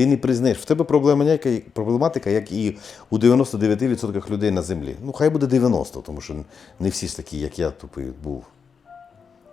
Ти не признаєш. В тебе проблема проблематика, як і у 99% людей на землі. Ну, хай буде 90, тому що не всі ж такі, як я тупий був.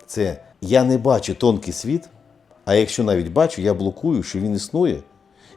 Це я не бачу тонкий світ, а якщо навіть бачу, я блокую, що він існує.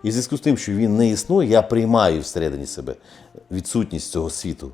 І в зв'язку з тим, що він не існує, я приймаю всередині себе відсутність цього світу.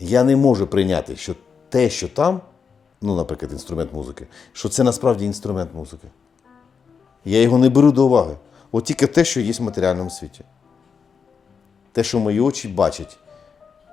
Я не можу прийняти, що те, що там, ну, наприклад, інструмент музики, що це насправді інструмент музики. Я його не беру до уваги. От тільки те, що є в матеріальному світі. Те, що мої очі бачать.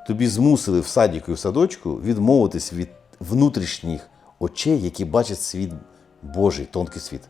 Тобі змусили в садіку і в садочку відмовитись від внутрішніх очей, які бачать світ Божий, тонкий світ.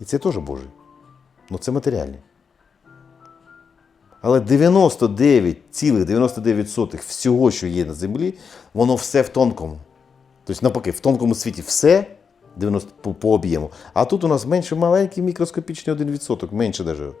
І це теж Божий. Ну це матеріальний. Але 99,99% всього, що є на землі, воно все в тонкому. Тобто, навпаки, в тонкому світі все 90 по, по об'єму. А тут у нас менше маленький мікроскопічний 1%, менше навіть.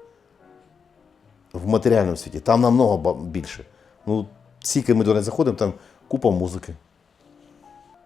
В матеріальному світі. Там намного більше. Ну, скільки ми до неї заходимо, там купа музики.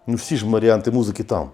Ну, всі ж варіанти музики там,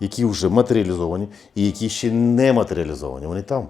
які вже матеріалізовані і які ще не матеріалізовані. Вони там.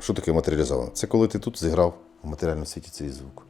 Що таке матеріалізовано? Це коли ти тут зіграв у матеріальному світі цей звук.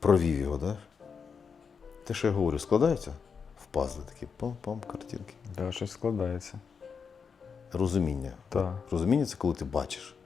Провів його, так? Да? Те, що я говорю, складається в пазли такі пам-пам, картинки. Да, щось складається. Розуміння. Так. Розуміння це коли ти бачиш.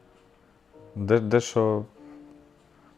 Де, де що.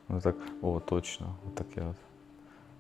Ну так, о, точно. Отаке от.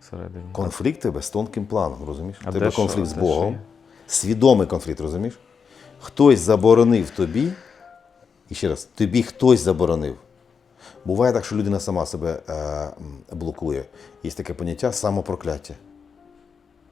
Всередині. Конфлікт тебе з тонким планом, розумієш? У тебе де що? конфлікт з Богом. Свідомий конфлікт, розумієш? Хтось заборонив тобі, і ще раз, тобі хтось заборонив. Буває так, що людина сама себе е, блокує. Є таке поняття самопрокляття.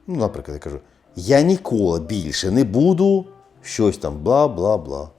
Ну, наприклад, я кажу: я ніколи більше не буду щось там, бла, бла, бла.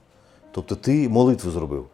Тобто ти молитву зробив.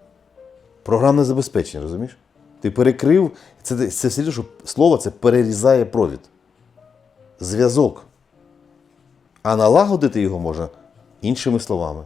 Програмне забезпечення, розумієш? Ти перекрив, це, це все, що слово це перерізає провід. Зв'язок. А налагодити його можна іншими словами.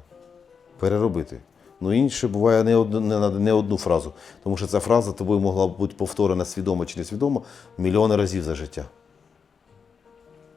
Переробити. Ну, інше буває не одну, не, не одну фразу. Тому що ця фраза тобою могла бути повторена свідомо чи несвідомо мільйони разів за життя.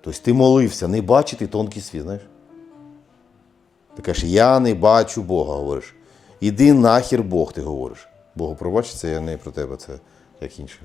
Тобто ти молився не бачити тонкий світ, знаєш? Ти кажеш, я не бачу Бога, говориш. Іди нахер Бог, ти говориш. Богу пробач, це я не про тебе, це як інше.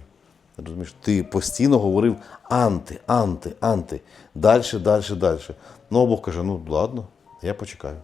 Розумієш, ти постійно говорив анти, анти, анти. Дальше, дальше, дальше. Ну, а Бог каже, ну ладно, я почекаю.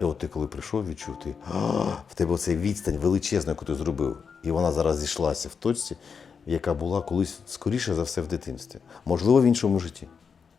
І от ти коли прийшов, відчув, ти в тебе оцей відстань величезна, яку ти зробив. І вона зараз зійшлася в точці, яка була колись скоріше за все в дитинстві. Можливо, в іншому житті.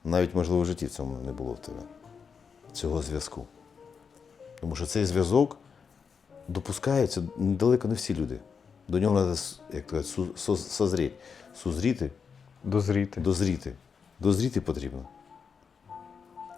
Навіть, можливо, в житті в цьому не було в тебе цього зв'язку. Тому що цей зв'язок допускається далеко не всі люди. До нього треба, як то созріти, сузріти, Дозріти. дозріти. Дозріти потрібно.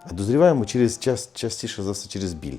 А дозріваємо через час, частіше за все через біль.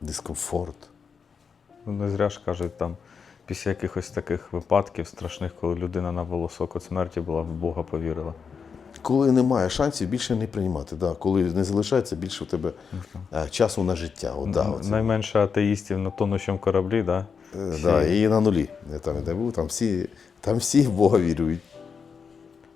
Дискомфорт. Ну, не зря ж кажуть, там, після якихось таких випадків страшних, коли людина на волосок від смерті була, в Бога повірила. Коли немає шансів, більше не приймати. Да. Коли не залишається більше в тебе е, часу на життя. От, да, оце. Найменше атеїстів на тонущому кораблі, да? Е, всі- Да, і на нулі. Я там не був, там всі, там всі в Бога вірують.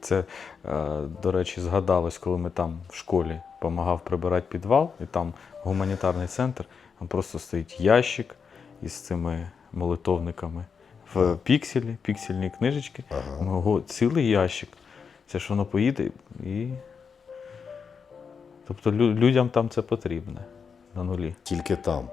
Це, е, до речі, згадалось, коли ми там в школі допомагав прибирати підвал, і там гуманітарний центр, там просто стоїть ящик із цими молитовниками в пікселі, піксельні книжечки. Ага. Ого, цілий ящик. Це ж воно поїде і. Тобто лю- людям там це потрібне на нулі. Тільки там.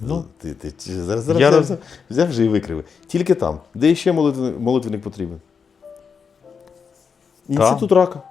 Ну, ти, ти, ти зараз, зараз я взяв, роз- взяв, вже і викривив. Тільки там. Де ще молитвеник, молитвеник потрібен? Інститут рака.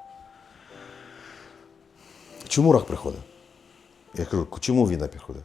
Чому рак приходить? Я кажу, чому війна приходить?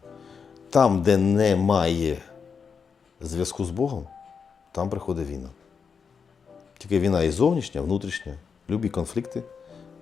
Там, де немає зв'язку з Богом, там приходить війна. Тільки війна і зовнішня, внутрішня, любі конфлікти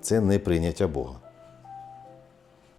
це не прийняття Бога.